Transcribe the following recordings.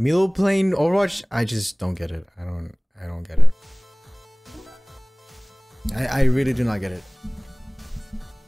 Milo playing Overwatch, I just don't get it. I don't I don't get it. I I really do not get it.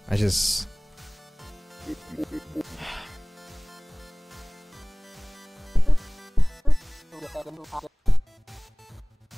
I just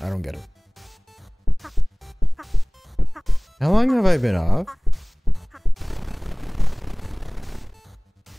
I don't get it. How long have I been off?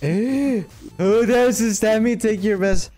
Eh? Who dares to stand me? Take your best.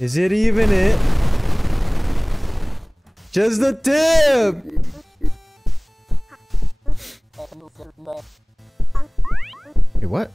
Is it even it? Just the tip! Wait, what?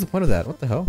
Was the point of that? What the hell?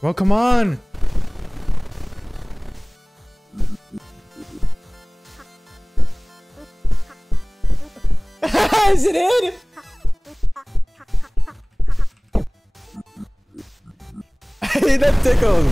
Well, come on! Is it in? hey, that tickles.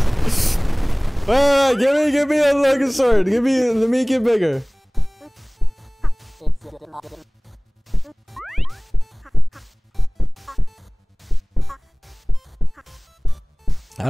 Wait, give me, give me a lucky sword. Give me, let me get bigger.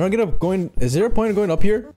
Don't get up going. Is there a point of going up here?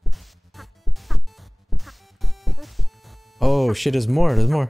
Oh shit, there's more, there's more.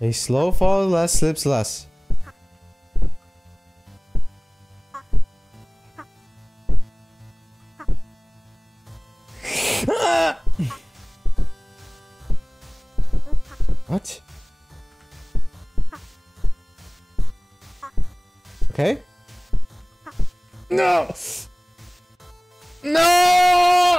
A slow fall less slips less.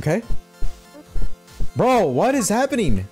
Okay. Bro, what is happening?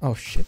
Oh shit.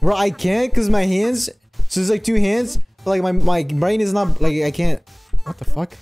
Bro, I can't because my hands. So there's like two hands. Like my my brain is not like I can't. What the fuck?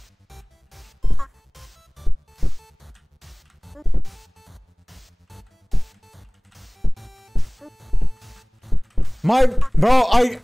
My bro, I.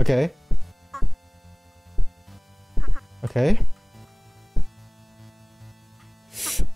Okay. Okay.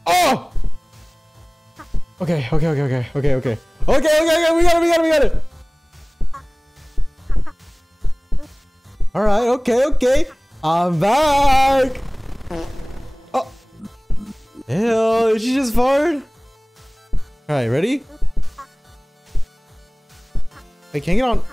Oh! Okay, okay, okay, okay, okay, okay. Okay, okay, okay, we got it, we got it, we got it! Alright, okay, okay. I'm back! Hell, she just farted? Alright, ready? I can't get on.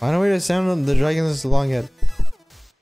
Find a way to sound the dragon's long head.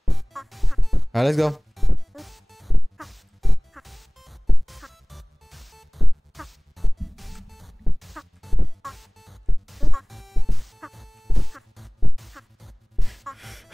Alright, let's go.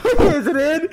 Is it in?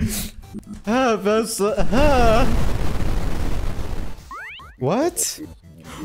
Ah, best. Ah. What?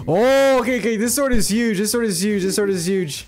Oh, okay, okay. This sword is huge. This sword is huge. This sword is huge.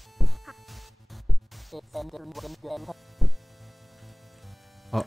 Oh.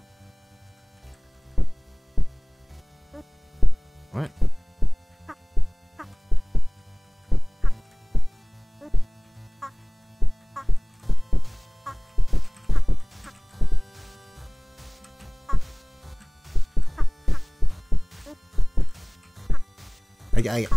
I,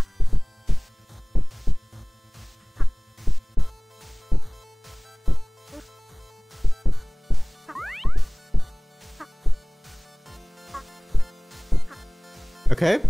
okay.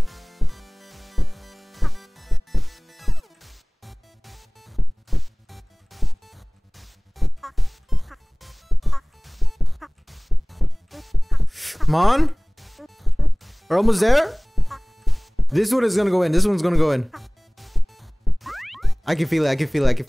Come on. We're almost there. This one is gonna go in. This one's gonna go in. I can feel it. I can feel it. I can.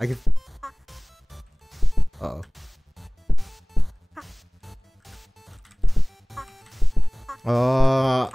I can. Uh oh. Uh.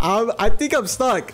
I'm, I think I'm stuck.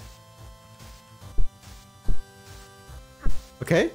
Okay.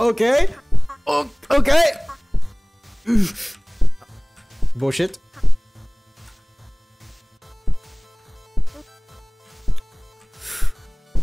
Okay. Oh, okay. Bullshit.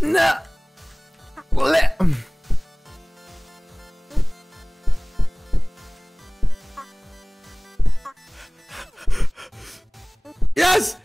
No. Yes.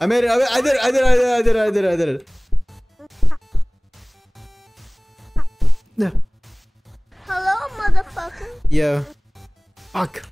I made it. I, I did it. I did it. I did it. I did it. I did it. No. Hello, motherfucker. Yeah. Fuck.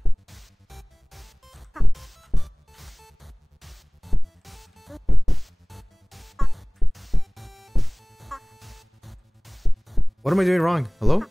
What am I doing wrong? Hello?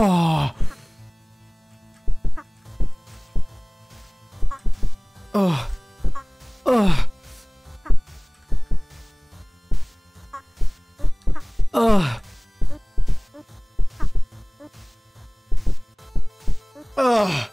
Oh. Oh. Oh. Oh. Oh.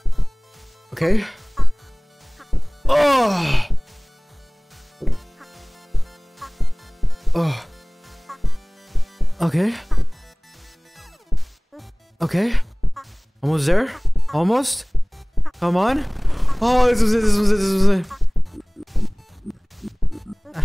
Okay. Okay. Almost there. Almost. Come on. Oh, this was it. This was it. This was it.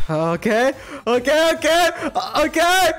Okay. Okay. Okay. Okay.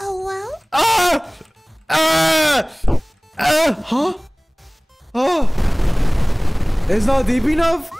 Oh, well? Ah! Ah! Ah! Huh? Oh! It's not deep enough?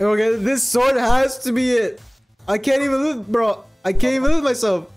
Okay, this sword has to be it. I can't even live, bro. I can't even live myself.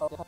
Okay.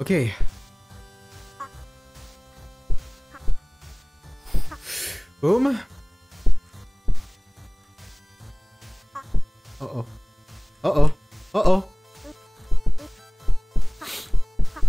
Okay. Boom. Uh-oh. Uh-oh. Uh-oh.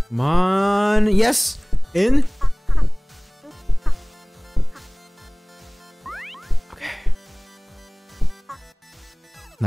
Come on. Yes. In.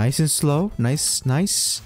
Nice and slow. Nice, nice.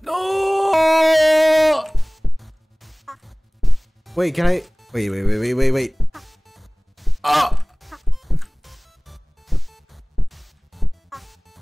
No! Wait, can I? Wait, wait, wait, wait, wait, wait. Oh!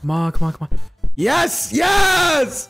Come on, come on, come on. Yes! Yes!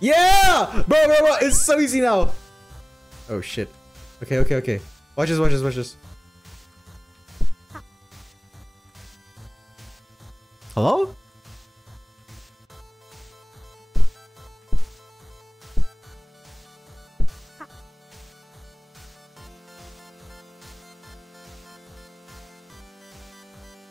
Yeah! Bro, bro, bro, it's so easy now. Oh shit. Okay, okay, okay. Watch this, watch this, watch this. Hello?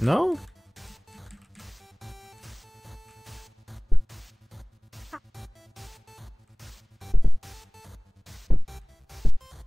No?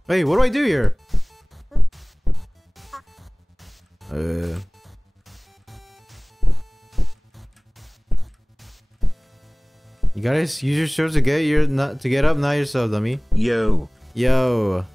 Wait, what do I do here? Uh. You gotta use your sword to get your not to get up, not yourself, dummy. Yo. Yo.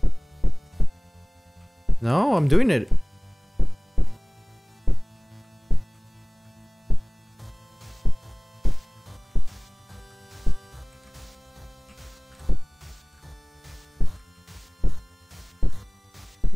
No, I'm doing it.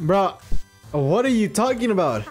Bro. What are you talking about?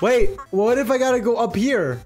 Wait, what if I gotta go up here?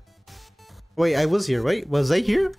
Wait, I was here, right? Was I here?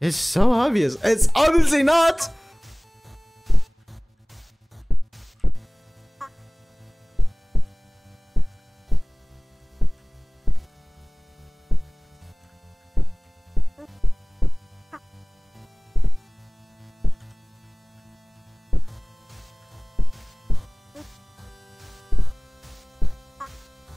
It's so obvious. It's obviously not!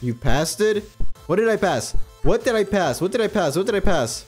You passed it? What did I pass? What did I pass? What did I pass? What did I pass?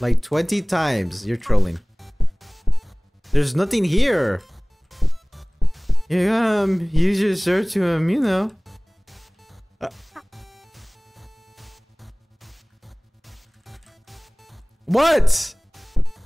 Like 20 times. You're trolling. There's nothing here. You um use your search to um, you know. Uh. What?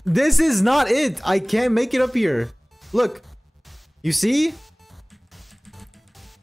This is not it. I can't make it up here. Look. You see?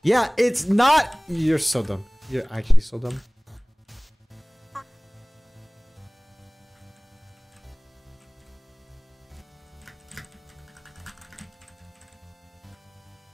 Yeah, it's not. You're so dumb. You're actually so dumb.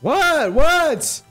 What? What?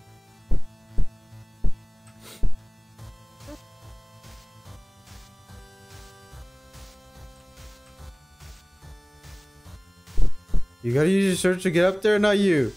You gotta use your search to get up there, not you.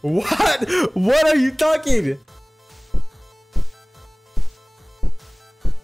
What? What are you talking?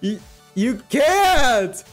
You, you can't!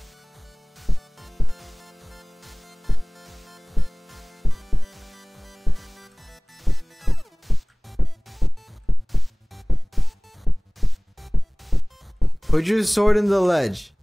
Put your sword in the ledge.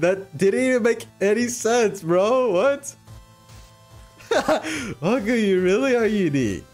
That didn't even make any sense, bro. What? Uncle, you really are unique.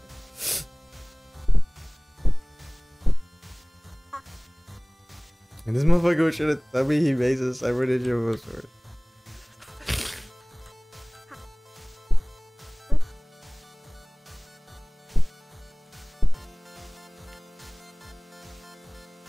And this motherfucker should have told me he makes a cyber ninja sword.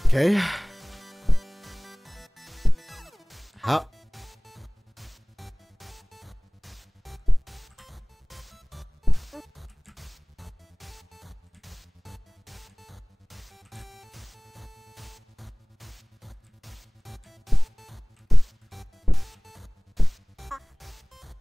Okay.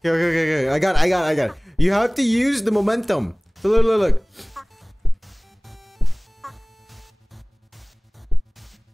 Okay, okay, okay, okay. I got, it, I got, it, I got. it. You have to use the momentum. So look, look, look.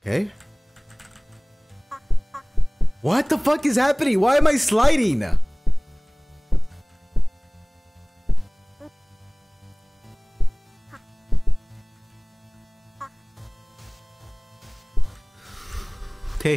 Okay. What the fuck is happening? Why am I sliding? Okay,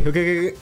okay, okay, okay.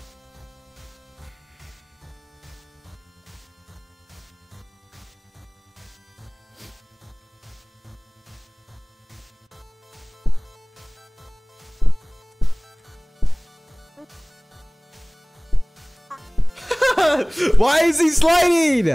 Why is he sliding?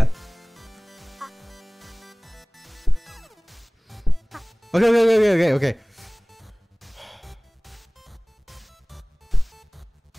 Okay, okay, okay, okay, okay.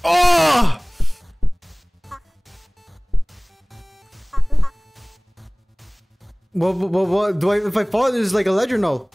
Oh! What, what, what, do I, if I fall, there's like a ledger no.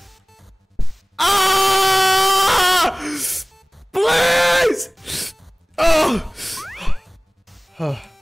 Ah! Please! Oh!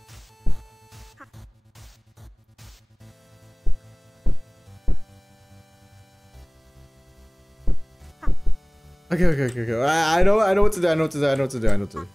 Okay, okay, okay, okay. I, I know, I know what to do. I know what to do. I know what to do. I know what to do.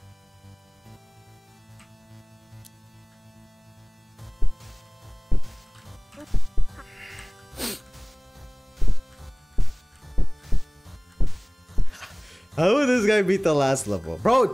How would this guy beat the last level? Bro.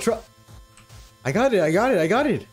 I got it, I got it, I got it.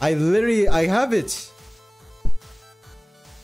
I literally, I have it.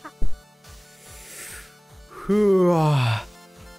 Whew.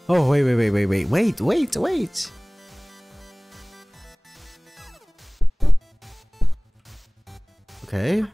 Oh, wait, wait, wait, wait, wait, wait, wait, wait. Okay.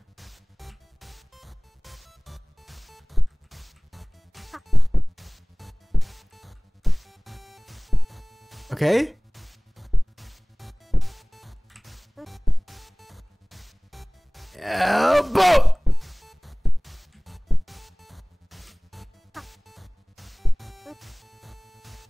Okay. Elbow!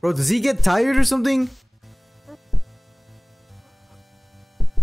Bro, does he get tired or something?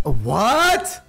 What?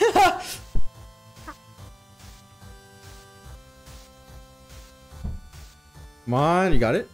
Come on, you got it?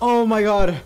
Oh my god.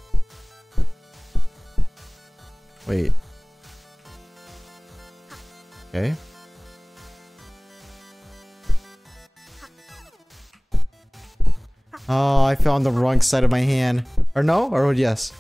Wait. Okay. Oh, I fell on the wrong side of my hand. Or no? Or yes?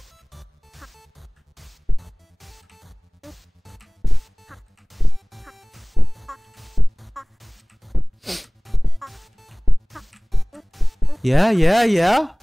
Yeah, yeah, yeah.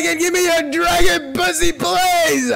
Dragon, give me your dragon pussy, please!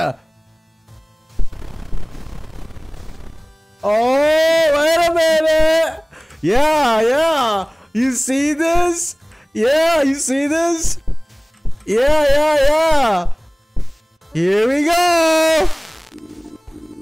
Oh, wait a minute! Yeah, yeah! You see this? Yeah, you see this? Yeah, yeah, yeah! Here we go!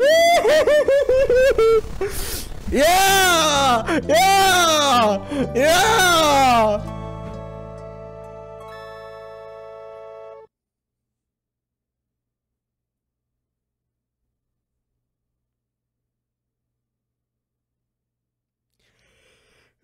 yeah! Yeah! Yeah!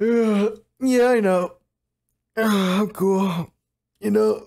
Yeah, I know. I'm cool. You know.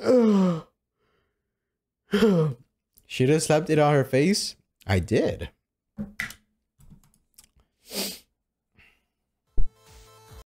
Uh. Should have slapped it on her face? I did.